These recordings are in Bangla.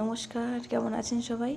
নমস্কার, কেমন আছেন সবাই?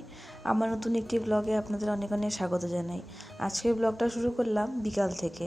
আমার নতুন একটি ব্লগে আপনাদের অনেক অনেক স্বাগত জানাই। আজকের ব্লগটা শুরু করলাম বিকাল থেকে।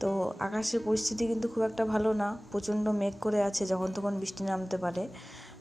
তো আকাশের পরিস্থিতি কিন্তু খুব একটা ভালো না, প্রচণ্ড মেঘ করে আছে, যখন তখন বৃষ্টি নামতে পারে।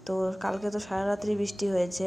তো কালকে তো সারা রাত্রি বৃষ্টি হয়েছে।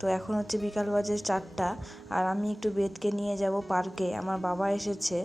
তো এখন হচ্ছে বিকাল বাজে চারটা, আর আমি একটু বেদকে নিয়ে যাব পার্কে। আমার বাবা এসেছে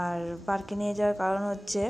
আর পার্কে নিয়ে যাওয়ার কারণ হচ্ছে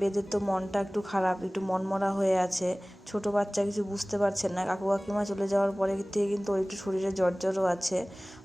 বেদের তো মনটা একটু খারাপ, একটু মনমরা হয়ে আছে। ছোট বাচ্চা কিছু বুঝতে পারছেন না। কাকু কাকিমা চলে যাওয়ার পরে থেকে কিন্তু ওর একটু শরীরে জ্বর জ্বরও আছে।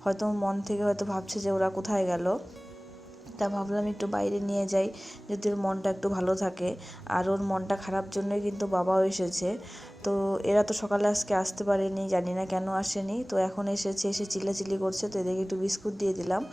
হয়তো মন থেকে হয়তো ভাবছে যে ওরা কোথায় গেল। তা ভাবলাম একটু বাইরে নিয়ে যাই, যদি ওর মনটা একটু ভালো থাকে। আর ওর মনটা খারাপ জন্যই কিন্তু বাবাও এসেছে। তো এরা তো সকালে আজকে আসতে পারেনি, জানি না কেন আসেনি। তো এখন এসেছে, এসে চিল্লাচিল্লি করছে। তো এদেরকে একটু বিস্কুট দিয়ে দিলাম।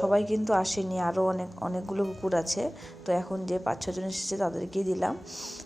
সবাই কিন্তু আসেনি আরও অনেক, অনেকগুলো কুকুর আছে। তো এখন যে পাঁচ ছজন এসেছে তাদেরকেই দিলাম।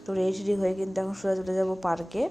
তো রেডি হয়ে কিন্তু এখন সোজা চলে যাব পার্কে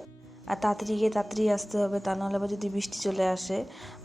আর তাড়াতাড়ি গিয়ে তাড়াতাড়ি আসতে হবে, তা নাহলে আবার যদি বৃষ্টি চলে আসে।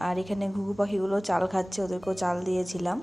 আর এখানে ঘুঘু পাখিগুলো চাল খাচ্ছে, ওদেরকেও চাল দিয়েছিলাম।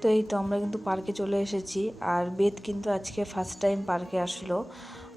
তো এই তো আমরা কিন্তু পার্কে চলে এসেছি। আর বেদ কিন্তু আজকে ফার্স্ট টাইম পার্কে আসলো।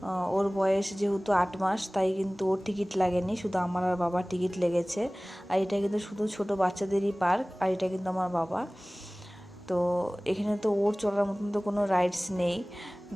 ওর বয়স যেহেতু আট মাস, তাই কিন্তু ওর টিকিট লাগেনি। শুধু আমার আর বাবার টিকিট লেগেছে। আর এটা কিন্তু শুধু ছোট বাচ্চাদেরই পার্ক, আর এটা কিন্তু আমার বাবা। তো এখানে তো ওর চলার মতন তো কোনো রাইডস নেই।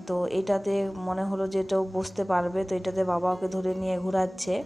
তো এটাতে মনে হলো যে এটাও বসতে পারবে। তো এটাতে বাবা ওকে ধরে নিয়ে ঘোরাচ্ছে।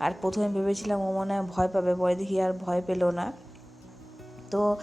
আর প্রথমে ভেবেছিলাম ও মনে হয় ভয় পাবে। ভয় দেখি আর ভয় পেল না। তো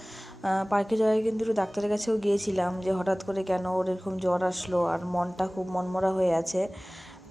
পার্কে যাওয়ার কিন্তু একটু ডাক্তারের কাছেও গিয়েছিলাম যে হঠাৎ করে কেন ওর এরকম জ্বর আসলো আর মনটা খুব মনমরা হয়ে আছে।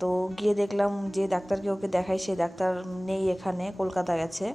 তো গিয়ে দেখলাম যে ডাক্তারকে ওকে দেখাই সেই ডাক্তার নেই এখানে, কলকাতা গেছে।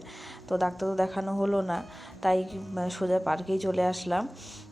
তো ডাক্তার তো দেখানো হলো না, তাই সোজা পার্কেই চলে আসলাম।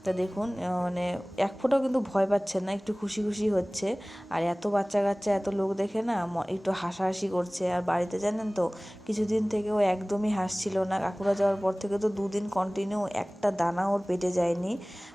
তা দেখুন মানে এক ফোঁটাও কিন্তু ভয় পাচ্ছে না, একটু খুশি খুশি হচ্ছে। আর এত বাচ্চা কাচ্চা, এত লোক দেখে না একটু হাসাহাসি করছে। আর বাড়িতে জানেন তো, কিছুদিন থেকে ও একদমই হাসছিল না। কাকুরা যাওয়ার পর থেকে তো দুদিন কন্টিনিউ একটা দানা ওর পেটে যায়নি।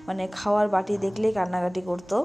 মানে খাওয়ার বাটি দেখলেই কান্নাকাটি করতো।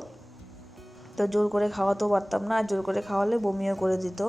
তো জোর করে খাওয়াতেও পারতাম না, আর জোর করে খাওয়ালে বমিও করে দিত।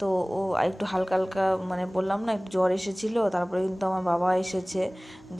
তো ও একটু হালকা হালকা মানে বললাম না, একটু জ্বর এসেছিল, তারপরে কিন্তু আমার বাবা এসেছে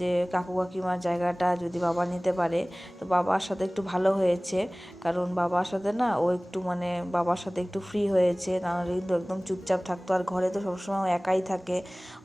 যে, কাকু কাকিমার জায়গাটা যদি বাবা নিতে পারে। তো বাবার সাথে একটু ভালো হয়েছে, কারণ বাবার সাথে না ও একটু মানে বাবার সাথে একটু ফ্রি হয়েছে নাহলে কিন্তু একদম চুপচাপ থাকতো। আর ঘরে তো সবসময় একাই থাকে,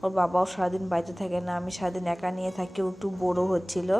ওর বাবাও সারাদিন বাড়িতে থাকে না, আমি সারাদিন একা নিয়ে থাকি, ও একটু বড়ো হচ্ছিল।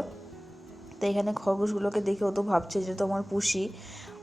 তো এখানে খরগোশগুলোকে দেখে ও তো ভাবছে যে তো আমার পুষি।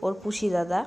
ওর পুষি দাদা।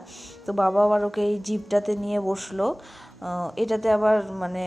তো বাবা আবার ওকে এই জিপটাতে নিয়ে বসল। এটাতে আবার মানে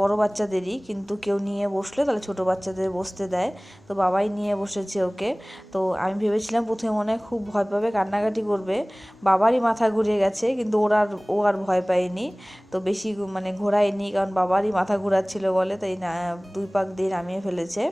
বড় বাচ্চাদেরই, কিন্তু কেউ নিয়ে বসলে তাহলে ছোট বাচ্চাদের বসতে দেয়। তো বাবাই নিয়ে বসেছে ওকে। তো আমি ভেবেছিলাম প্রথমে মনে হয় খুব ভয় পাবে, কান্নাকাটি করবে। বাবারই মাথা ঘুরে গেছে, কিন্তু ওর আর, ও আর ভয় পায়নি। তো বেশি মানে ঘোরায়নি, কারণ বাবারই মাথা ঘোরাচ্ছিল বলে, তাই না, দুই পাক দিয়ে নামিয়ে ফেলেছে।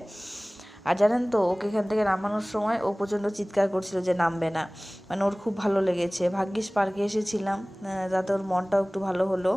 আর জানেন তো, ওকে এখান থেকে নামানোর সময় ও প্রচণ্ড চিৎকার করছিল যে নামবে না। মানে ওর খুব ভালো লেগেছে। ভাগ্যিস পার্কে এসেছিলাম যাতে ওর মনটাও একটু ভালো হলো।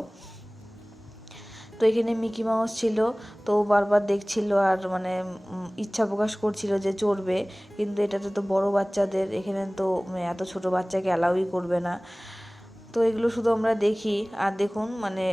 তো এখানে মিকি মাউস ছিল, তো বারবার দেখছিল আর মানে ইচ্ছা প্রকাশ করছিল যে চড়বে। কিন্তু এটাতে তো বড় বাচ্চাদের, এখানে তো এত ছোট বাচ্চাকে অ্যালাউই করবে না। তো এগুলো শুধু আমরা দেখি। আর দেখুন মানে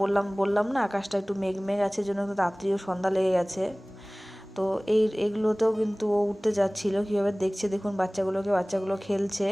বললাম বললাম না, আকাশটা একটু মেঘ মেঘ আছে জন্য তো রাত্রিও সন্ধ্যা লেগে গেছে। তো এই এগুলোতেও কিন্তু ও উঠতে যাচ্ছিল। কীভাবে দেখছে দেখুন, বাচ্চাগুলোকে, বাচ্চাগুলো খেলছে।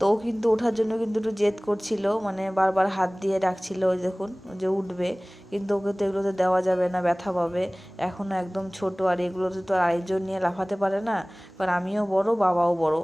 তো ও কিন্তু ওঠার জন্য কিন্তু একটু জেদ করছিল মানে বারবার হাত দিয়ে ডাকছিল ওই দেখুন, যে উঠবে। কিন্তু ওকে তো এগুলোতে দেওয়া যাবে না, ব্যথা পাবে। এখনও একদম ছোট, আর এগুলোতে তো আরেকজন নিয়ে লাফাতে পারে না। কারণ আমিও বড়, বাবাও বড়।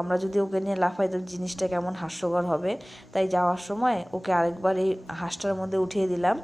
আমরা যদি ওকে নিয়ে লাফাই তো জিনিসটা কেমন হাস্যকর হবে। তাই যাওয়ার সময় ওকে আরেকবার এই হাঁসটার মধ্যে উঠিয়ে দিলাম।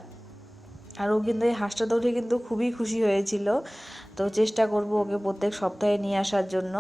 আর ও কিন্তু এই হাঁসটা দৌড়ে কিন্তু খুবই খুশি হয়েছিল। তো চেষ্টা করব ওকে প্রত্যেক সপ্তাহে নিয়ে আসার জন্য।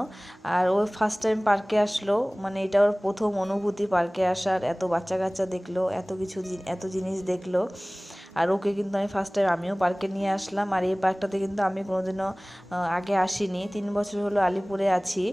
আর ও ফার্স্ট টাইম পার্কে আসলো মানে এটা ওর প্রথম অনুভূতি পার্কে আসার। এত বাচ্চা কাচ্চা দেখল, এত কিছু এত জিনিস দেখল। আর ওকে কিন্তু আমি ফার্স্ট টাইম আমিও পার্কে নিয়ে আসলাম। আর এই পার্কটাতে কিন্তু আমি কোনোদিনও আগে আসিনি। তিন বছর হলো আলিপুরে আছি।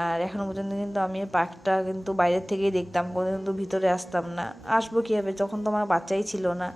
আর এখনও পর্যন্ত কিন্তু আমি এই পার্কটা কিন্তু বাইরের থেকেই দেখতাম কোনো কিন্তু ভিতরে আসতাম না। আসব কীভাবে? তখন তো আমার বাচ্চাই ছিল না।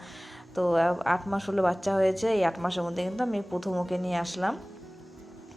তো আট মাস হলো বাচ্চা হয়েছে, এই আট মাসের মধ্যে কিন্তু আমি প্রথম ওকে নিয়ে আসলাম।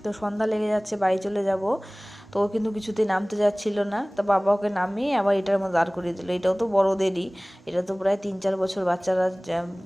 তো সন্ধ্যা লেগে যাচ্ছে, বাড়ি চলে যাব। তো ও কিন্তু কিছুতেই নামতে যাচ্ছিল না। তো বাবা ওকে নামিয়ে আবার এটার মধ্যে দাঁড় করিয়ে দিল। এটাও তো বড়দেরই। এটা তো প্রায় তিন চার বছর বাচ্চারা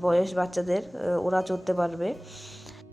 বয়স বাচ্চাদের ওরা চড়তে পারবে।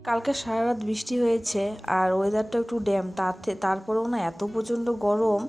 কালকে সারা রাত বৃষ্টি হয়েছে আর ওয়েদারটা একটু ড্যাম তার তারপরেও না এত প্রচণ্ড গরম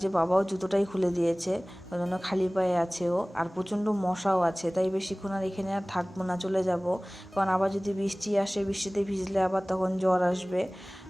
যে বাবাও জুতোটাই খুলে দিয়েছে ওই জন্য খালি পায়ে আছে ও। আর প্রচণ্ড মশাও আছে, তাই বেশিক্ষণ আর এখানে আর থাকব না, চলে যাব। কারণ আবার যদি বৃষ্টি আসে, বৃষ্টিতে ভিজলে আবার তখন জ্বর আসবে।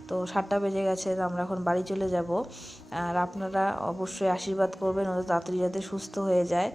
তো সাতটা বেজে গেছে, তো আমরা এখন বাড়ি চলে যাব। আর আপনারা অবশ্যই আশীর্বাদ করবেন ওদের তাড়াতাড়ি যাতে সুস্থ হয়ে যায়।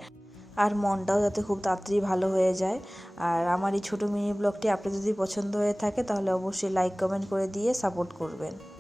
আর মনটাও যাতে খুব তাড়াতাড়ি ভালো হয়ে যায়। আর আমার এই ছোটো মিনি ব্লগটি আপনার যদি পছন্দ হয়ে থাকে, তাহলে অবশ্যই লাইক কমেন্ট করে দিয়ে সাপোর্ট করবেন।